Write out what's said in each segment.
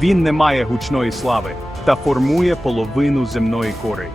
Він не має гучної слави та формує половину земної кори.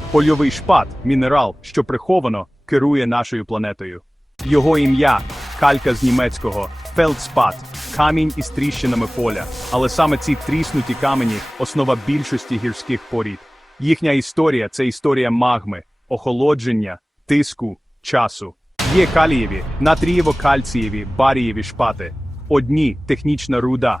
Польовий шпат мінерал, що приховано керує нашою планетою. Його ім'я калька з німецького фелдспат, камінь із тріщинами поля. Але саме ці тріснуті камені основа більшості гірських порід. Їхня історія це історія магми, охолодження, тиску, часу. Є калієві, натрієво-кальцієві, барієві шпати. Одні технічна руда,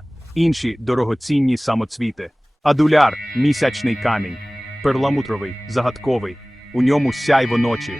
інші дорогоцінні самоцвіти. Адуляр місячний камінь, перламутровий, загадковий, у ньому сяйво ночі.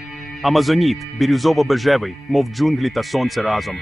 Амазоніт бірюзово-бежевий, мов джунглі та сонце разом.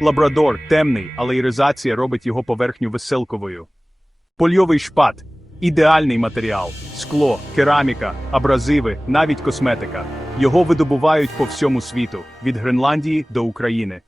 Лабрадор темний, але іризація робить його поверхню веселковою. Польовий шпат ідеальний матеріал, скло, кераміка, абразиви, навіть косметика. Його видобувають по всьому світу, від Гренландії до України.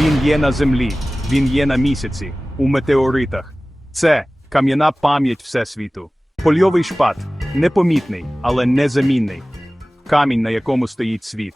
Він є на землі, він є на місяці, у метеоритах. Це кам'яна пам'ять Всесвіту. Польовий шпат непомітний, але незамінний. Камінь, на якому стоїть світ.